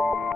Never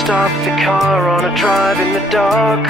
stop the car on a drive in the dark.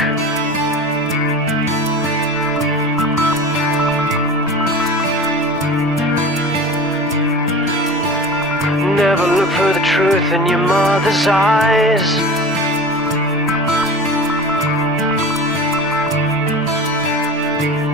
Never look for the truth in your mother's eyes.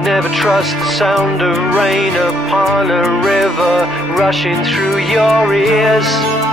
Never trust the sound of rain upon a river rushing through your ears.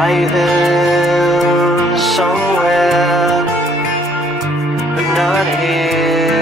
Arriving somewhere, but not here.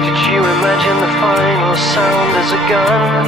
Did you imagine the final sound as a gun?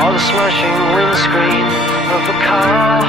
Or the smashing windscreen of a car?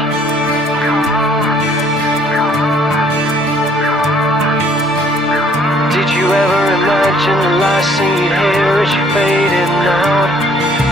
Did you ever imagine the last thing you'd hear as you fading out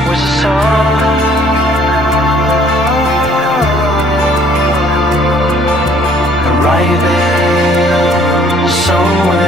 was a song? Arriving somewhere,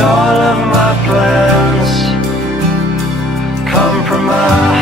All of my plans compromised.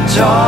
And